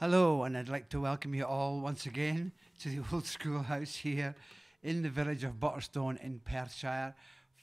Hello, and I'd like to welcome you all once again to the old schoolhouse here in the village of Butterstone in Perthshire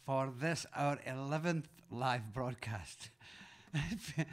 for this, our 11th live broadcast. uh,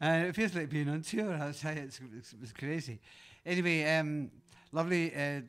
it feels like being on tour, tell you, it's, it's, it's crazy. Anyway, um, lovely. Uh,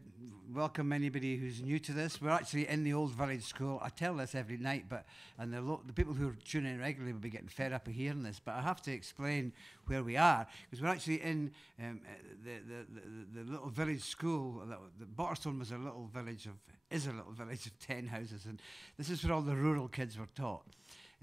welcome anybody who's new to this. We're actually in the old village school. I tell this every night, but and the, lo- the people who are tuning in regularly will be getting fed up of hearing this. But I have to explain where we are because we're actually in um, uh, the, the, the, little village school. The, Butterstone was a little village of is a little village of ten houses, and this is where all the rural kids were taught.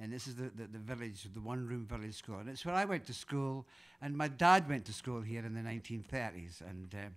And this is the, the, the village, the one room village school. And it's where I went to school, and my dad went to school here in the 1930s. And uh,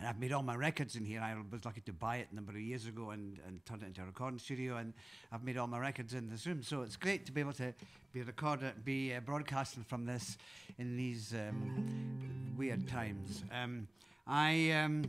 and I've made all my records in here. I was lucky to buy it a number of years ago and, and turn it into a recording studio. And I've made all my records in this room. So it's great to be able to be recording, be uh, broadcasting from this in these um, weird times. Um, I. Um,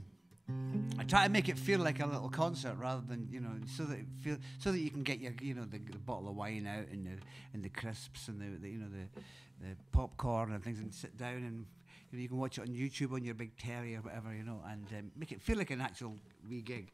I try to make it feel like a little concert rather than you know, so that feel so that you can get your you know the, the bottle of wine out and the and the crisps and the, the you know the the popcorn and things and sit down and you, know, you can watch it on YouTube on your big telly or whatever you know and um, make it feel like an actual wee gig.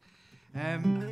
Um,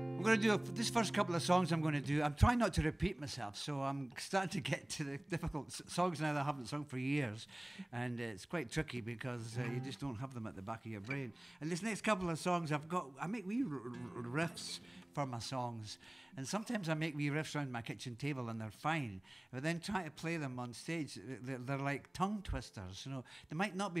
I'm going to do a, this first couple of songs. I'm going to do. I'm trying not to repeat myself, so I'm starting to get to the difficult songs now that I haven't sung for years, and uh, it's quite tricky because uh, you just don't have them at the back of your brain. And this next couple of songs, I've got. I make wee riffs for my songs, and sometimes I make wee riffs around my kitchen table, and they're fine. But then try to play them on stage, they're, they're like tongue twisters. You know, they might not be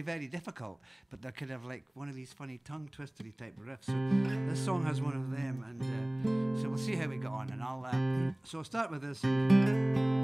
very difficult, but they're kind of like one of these funny tongue twistery type riffs. So this song has one of them, and uh, so we'll see how we get on. And I'll uh, so I'll start with this.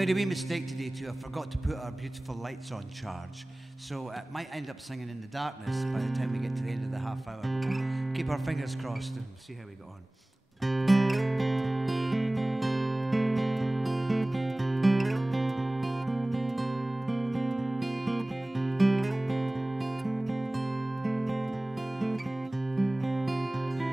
Made a wee mistake today too. I forgot to put our beautiful lights on charge, so it might end up singing in the darkness by the time we get to the end of the half hour. Keep our fingers crossed and see how we go on.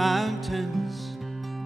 Mountains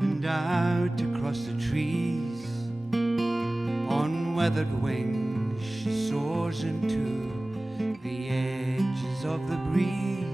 and out across the trees. On weathered wings, she soars into the edges of the breeze.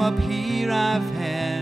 Up here I've heard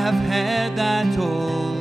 have had that old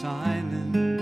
silent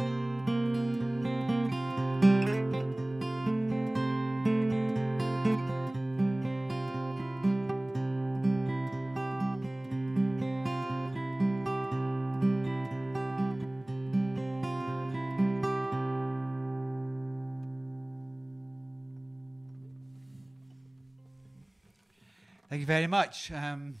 Thank you very much. Um,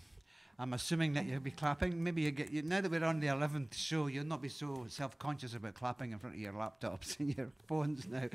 I'm assuming that you'll be clapping. Maybe you get you, now that we're on the eleventh show, you'll not be so self-conscious about clapping in front of your laptops and your phones now.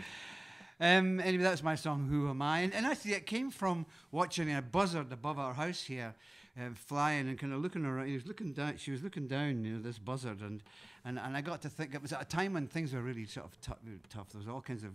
Um, anyway, that's my song "Who Am I," and, and actually it came from watching a buzzard above our house here, uh, flying and kind of looking around. He was looking down. She was looking down, you know, this buzzard, and and and I got to think it was at a time when things were really sort of tou- tough. There was all kinds of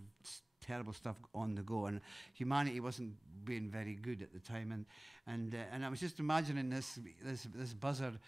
terrible stuff on the go, and humanity wasn't being very good at the time, and and uh, and I was just imagining this this this buzzard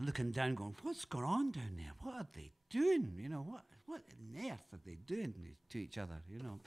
looking down, going, "What's going on down there? What are they doing? You know, what what on earth are they doing to each other? You know."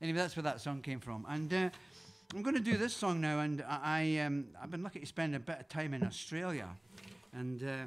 Anyway, that's where that song came from, and. Uh, I'm going to do this song now, and I, I um, I've been lucky to spend a bit of time in Australia, and uh,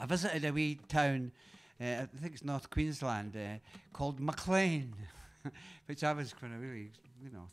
I visited a wee town, I think it's North Queensland, uh, called Maclean, which I was kind of really, you know,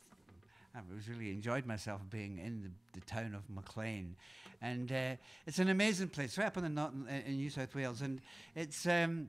I was really enjoyed myself being in the, the town of Maclean, and uh, it's an amazing place, right up in the north in, in New South Wales, and it's. Um,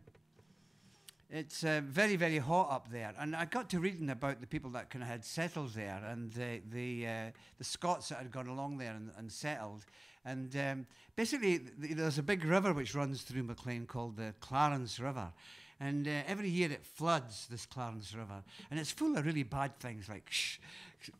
it's uh, very, very hot up there, and I got to reading about the people that kind of had settled there, and the the, uh, the Scots that had gone along there and, and settled, and um, basically th- there's a big river which runs through Maclean called the Clarence River, and uh, every year it floods this Clarence River, and it's full of really bad things like sh-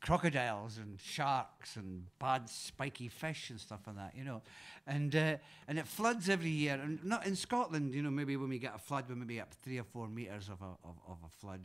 crocodiles and sharks and bad spiky fish and stuff like that, you know, and uh, and it floods every year. And not in Scotland, you know, maybe when we get a flood, we're maybe up three or four meters of a of, of a flood.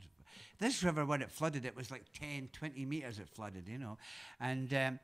This river, when it flooded, it was like 10, 20 meters. It flooded, you know, and. Um,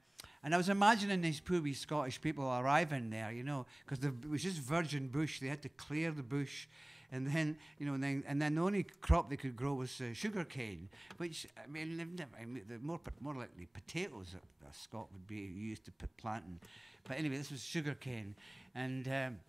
and I was imagining these poor wee Scottish people arriving there, you know, because it was just virgin bush. They had to clear the bush, and then you know, and then, and then the only crop they could grow was uh, sugar cane, which I mean, they've never, I mean, the more more likely potatoes that a Scot would be used to put planting. But anyway, this was sugar cane, and um,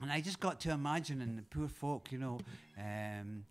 and I just got to imagining the poor folk, you know. Um,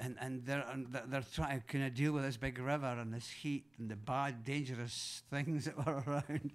and, and they're, they're- trying to kind of deal with this big river and this heat and the bad, dangerous things that were around.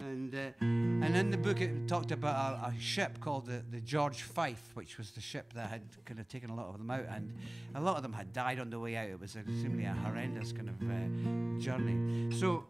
And, uh, and in the book, it talked about a, a ship called the, the George Fife, which was the ship that had kind of taken a lot of them out. And a lot of them had died on the way out. It was extremely a horrendous kind of uh, journey. So,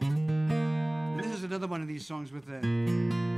this is another one of these songs with the.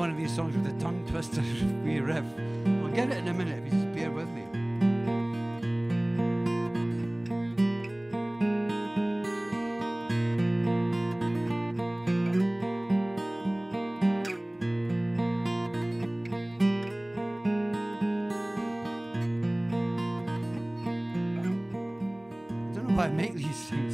One of these songs with a tongue twister wee riff. We'll get it in a minute if you just bear with me.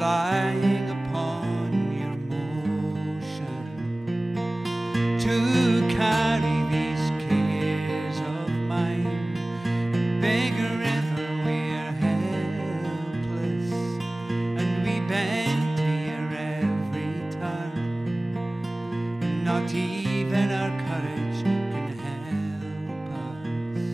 We're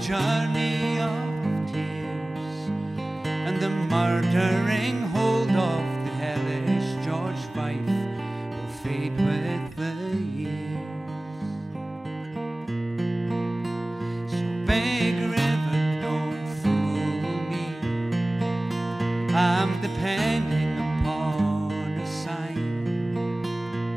journey of tears and the murdering hold of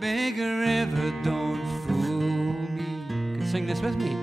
Big river, don't fool me. You can sing this with me.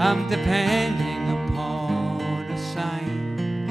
I'm depending upon a sign.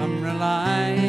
I'm relying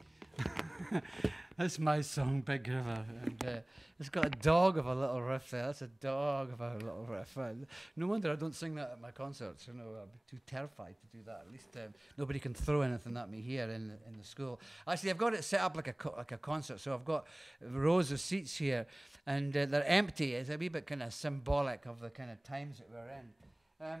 That's my song, Big River. And uh, it's got a dog of a little riff there. That's a dog of a little riff. Uh, no wonder I don't sing that at my concerts. You know, I'd be too terrified to do that. At least um, nobody can throw anything at me here in the, in the school. Actually, I've got it set up like a like a concert. So I've got rows of seats here, and uh, they're empty. It's a wee bit kind of symbolic of the kind of times that we're in. Um,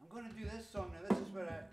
I'm going to do this song now. This is where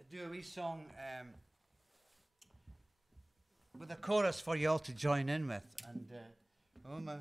I do a wee song um, with a chorus for you all to join in with. And uh, oh, my, my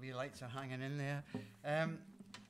wee lights are hanging in there. Um,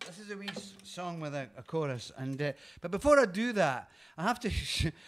this is a wee song with a, a chorus. And uh, but before I do that, I have to.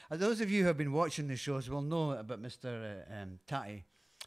Those of you who have been watching the shows will know about Mr. Uh, um, Tatty,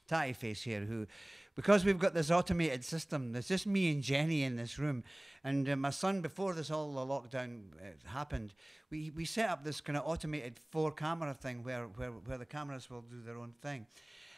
Tatty Face here, who. Because we've got this automated system, there's just me and Jenny in this room. And uh, my son, before this all the lockdown uh, happened, we, we set up this kind of automated four camera thing where, where, where the cameras will do their own thing.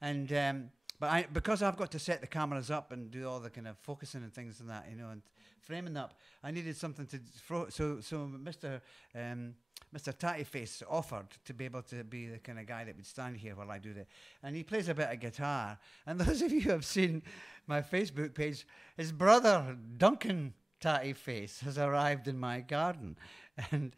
And um, but I, because I've got to set the cameras up and do all the kind of focusing and things and that, you know, and framing up, I needed something to throw. So so Mr. Um, Mr. Tattyface offered to be able to be the kind of guy that would stand here while I do that. And he plays a bit of guitar. And those of you who have seen my Facebook page, his brother, Duncan Tattyface, has arrived in my garden. And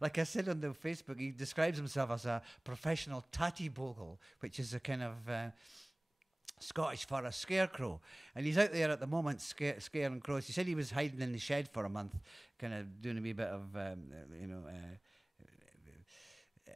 like I said on the Facebook, he describes himself as a professional tatty bogle, which is a kind of uh, Scottish for a scarecrow. And he's out there at the moment sca- scaring crows. He said he was hiding in the shed for a month, kind of doing a wee bit of, um, you know, uh,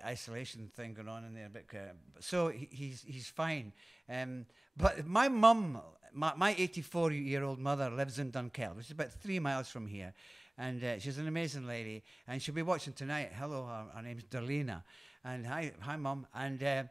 isolation thing going on in there. But uh, so he, he's he's fine. Um, but my mum, my, my 84 year old mother, lives in Dunkeld, which is about three miles from here. And uh, she's an amazing lady, and she'll be watching tonight. Hello, her, her name's Darlena, and hi, hi, mum. And uh,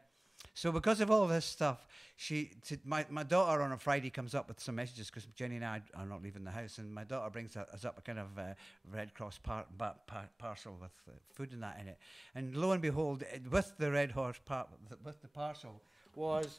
so because of all this stuff, she t- my, my daughter on a Friday comes up with some messages because Jenny and I are not leaving the house, and my daughter brings a- us up a kind of uh, Red Cross par- par- parcel with uh, food and that in it. And lo and behold, it, with the Red Horse par- th- with the parcel was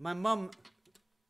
my mum,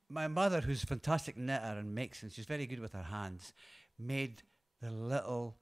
my mother, who's a fantastic knitter and makes, and she's very good with her hands, made the little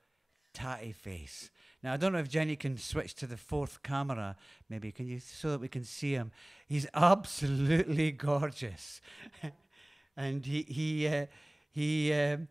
tatty face. Now I don't know if Jenny can switch to the fourth camera, maybe can you so that we can see him. He's absolutely gorgeous, and he he uh, he. Um,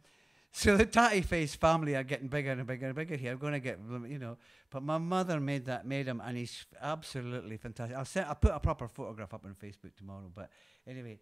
so the tatty face family are getting bigger and bigger and bigger here. I'm going to get you know. But my mother made that, made him, and he's absolutely fantastic. I'll set, I'll put a proper photograph up on Facebook tomorrow. But anyway,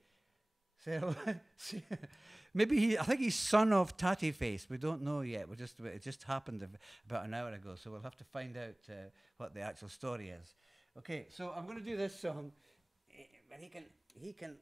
so maybe he, I think he's son of Tatty Face. We don't know yet. We just it just happened about an hour ago, so we'll have to find out uh, what the actual story is. Okay, so I'm going to do this song, eh, and he can he can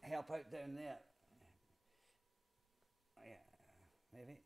help out down there. Yeah, maybe.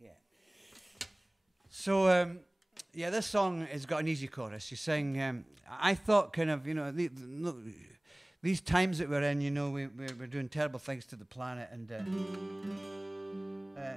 Yeah. So um, yeah, this song has got an easy chorus. You sing. Um, I thought kind of you know these times that we're in, you know, we, we're, we're doing terrible things to the planet, and uh, uh,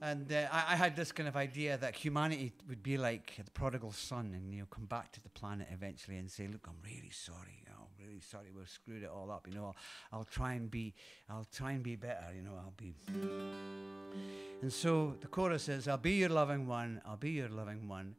and uh, I, I had this kind of idea that humanity would be like the prodigal son, and you know, come back to the planet eventually and say, "Look, I'm really sorry. You know, I'm really sorry. We've screwed it all up. You know, I'll, I'll try and be, I'll try and be better. You know, I'll be." And so the chorus is, "I'll be your loving one. I'll be your loving one.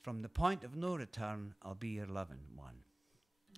From the point of no return, I'll be your loving one."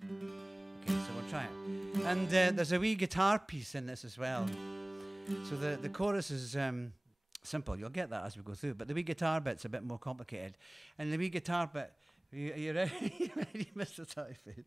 Okay, so we'll try it. And uh, there's a wee guitar piece in this as well. So the, the chorus is um, simple. You'll get that as we go through. But the wee guitar bit's a bit more complicated. And the wee guitar bit, you, you ready? Mr. Typhoid?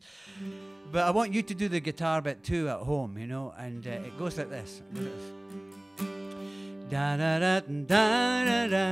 But I want you to do the guitar bit too at home, you know, and uh, it goes like this. Da da da da da da da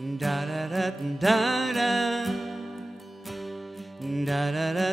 da da da da da da da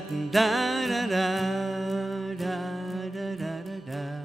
da da da da da da da da da da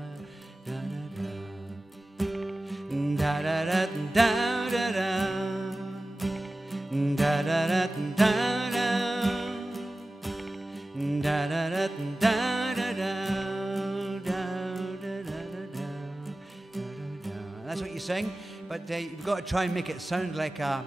That's what you sing, but uh, you've got to try and make it sound like a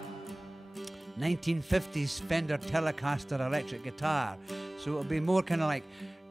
1950s Fender Telecaster electric guitar. So it'll be more kind of like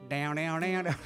down, down, down, down.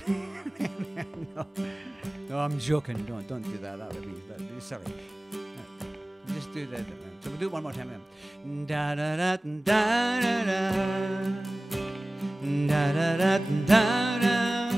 no. I'm joking. Don't, don't do that. That would be, that would be silly. Just do that. So we'll do it one more time. Da da da da da da. Da da da da da.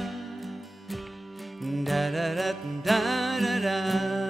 Da da da da da da.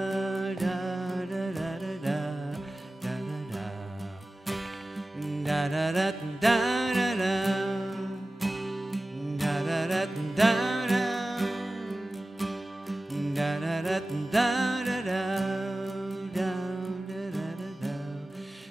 Da da da da da da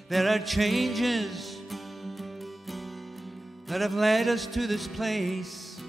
There are changes that have led us to this place.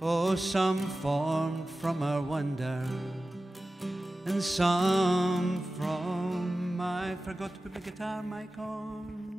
Oh, some formed from our wonder, and some from I forgot to put the guitar mic on.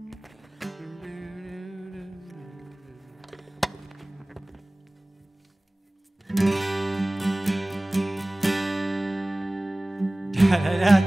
la la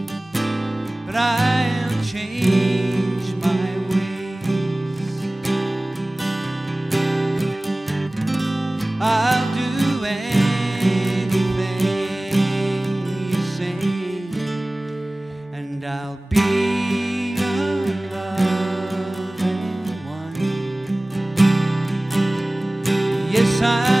time.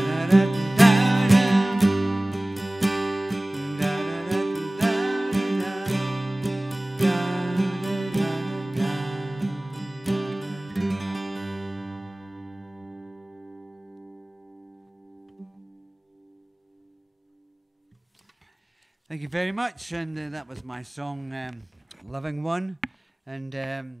Thank you very much, and uh, that was my song, um, "Loving One," and um,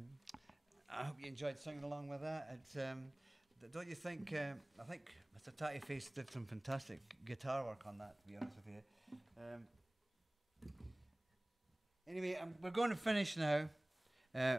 I hope you enjoyed singing along with that. It's, um, don't you think? Uh, I think Mr. Tatty Face did some fantastic guitar work on that. To be honest with you. Um, anyway, um, we're going to finish now uh,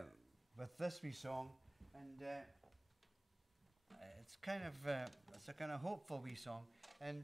with this wee song, and uh, it's kind of uh, it's a kind of hopeful wee song, and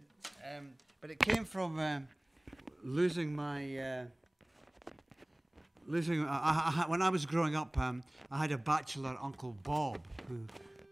um, but it came from. Losing my uh, losing I, I, when I was growing up um, I had a bachelor uncle Bob who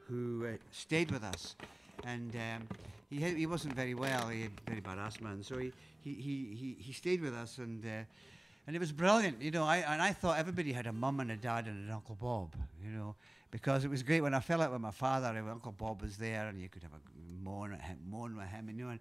who uh, stayed with us. And um, he had, he wasn't very well he had very bad asthma and so he he, he, he, he stayed with us and uh, and it was brilliant you know. I and I thought everybody had a mum and a dad and an uncle Bob you know because it was great when I fell out with my father and Uncle Bob was there and you could have a moan at him moan with him you know and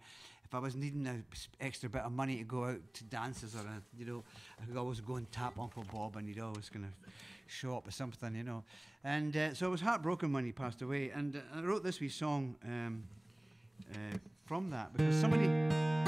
if I was needing a s- extra bit of money to go out to dances or you know, I could always go and tap Uncle Bob and he'd always kind of show up with something, you know. And uh, so I was heartbroken when he passed away. And uh, I wrote this wee song um, uh, from that because somebody.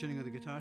tuning of the guitar.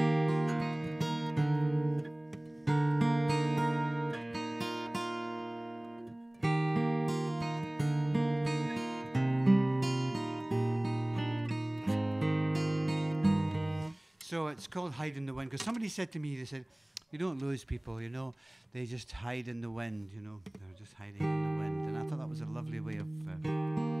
So it's called Hide in the Wind because somebody said to me, they said, you don't lose people, you know, they just hide in the wind, you know, they're just hiding in the wind. And I thought that was a lovely way of. Uh,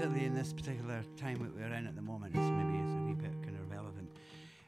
particularly in this particular time that we're in at the moment, it's maybe it's a wee bit kind of relevant.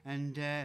And uh,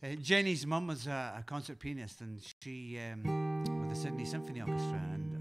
uh, Jenny's mum was a, a, concert pianist, and she um, with the Sydney Symphony Orchestra, and,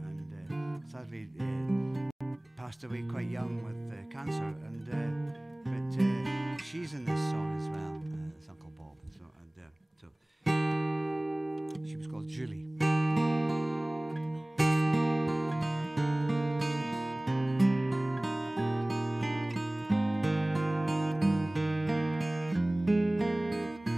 and uh, sadly uh, passed away quite young with cancer. And uh, but uh, she's in this song as well.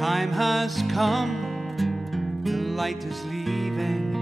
time has come, the light is leaving.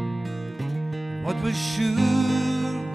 What was sure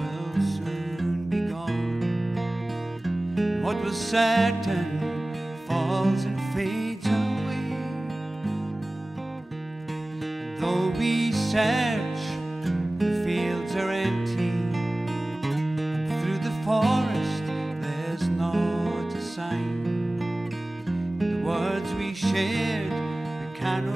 will soon be gone. What was certain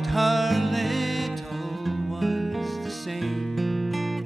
But her little ones the same.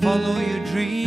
Follow your dream.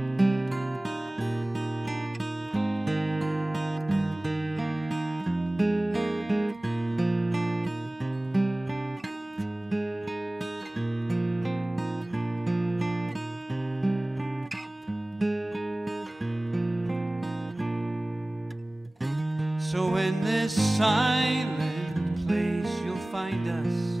So in this silent place you'll find us.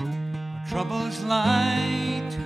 Our troubles lie to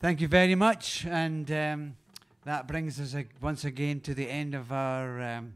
Thank you very much. And um, that brings us once again to the end of our um,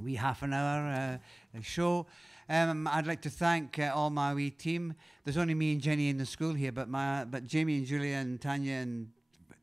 wee half an hour uh, show. Um, I'd like to thank uh, all my wee team. There's only me and Jenny in the school here, but my but Jamie and Julia and Tanya and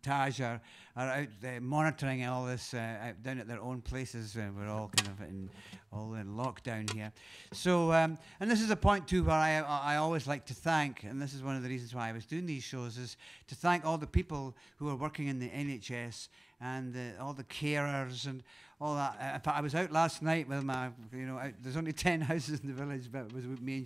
Taj are, are out monitoring all this uh, down at their own places. We're all kind of in all in lockdown here. So, um, and this is a point too where I, I always like to thank, and this is one of the reasons why I was doing these shows, is to thank all the people who are working in the NHS and all the carers and all that. Uh, in fact, I was out last night with my, you know, out, there's only 10 houses in the village, but it was me and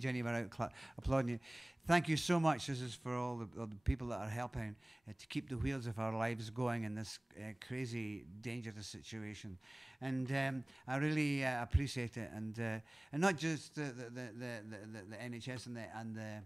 Jenny were out applauding you. Thank you so much. This is for all the, all the people that are helping uh, to keep the wheels of our lives going in this uh, crazy, dangerous situation. And um, I really uh, appreciate it. And uh, and not just the the, the, the, the, NHS and the and the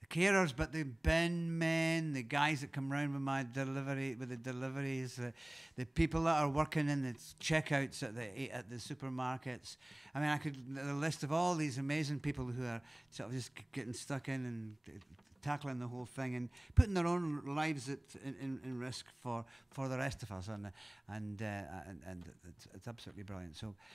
the carers, but the bin men, the guys that come round with my delivery, with the deliveries, the, the people that are working in the checkouts at the at the supermarkets. I mean, I could the list of all these amazing people who are sort of just getting stuck in and uh, tackling the whole thing and putting their own lives at, in, in, in risk for, for the rest of us, and and uh, and, and it's, it's absolutely brilliant. So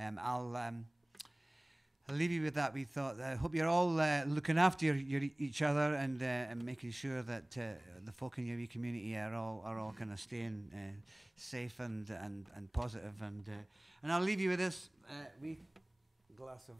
um, I'll. Um, I'll leave you with that. We thought. I hope you're all uh, looking after your, your each other and uh, and making sure that uh, the folk in your community are all are all kind of staying uh, safe and and and positive. And uh, and I'll leave you with this uh, wee glass of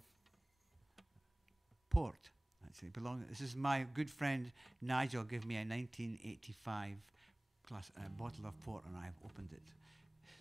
port. Actually, belong. This is my good friend Nigel gave me a 1985 glass uh, bottle of port, and I've opened it.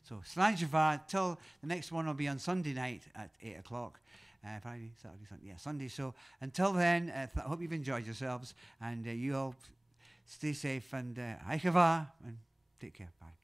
So Slàinte mhath till the next one will be on Sunday night at eight o'clock uh, Friday, Saturday, Sunday. Yeah, Sunday. So until then, I uh, th- hope you've enjoyed yourselves and uh, you all stay safe and uh, and take care. Bye.